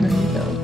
money though.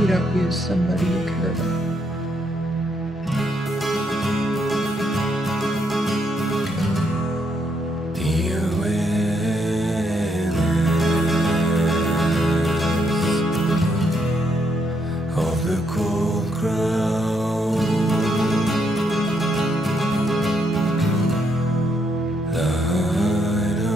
You don't use somebody you care about.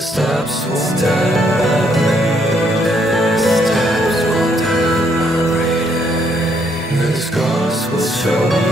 the steps will down. The scars will show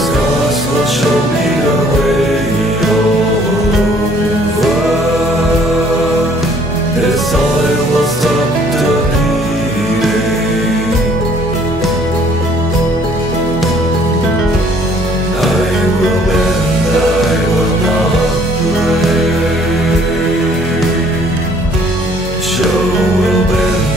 His cross will show me the way.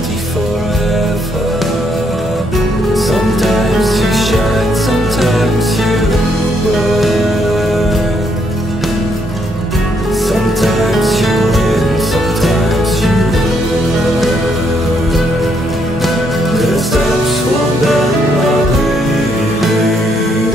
fati forever. Sometimes you shine, sometimes you burn. Sometimes you win, sometimes you learn The steps won't end my bleeding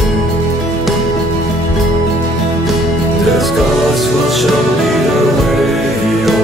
The scars will show me the way.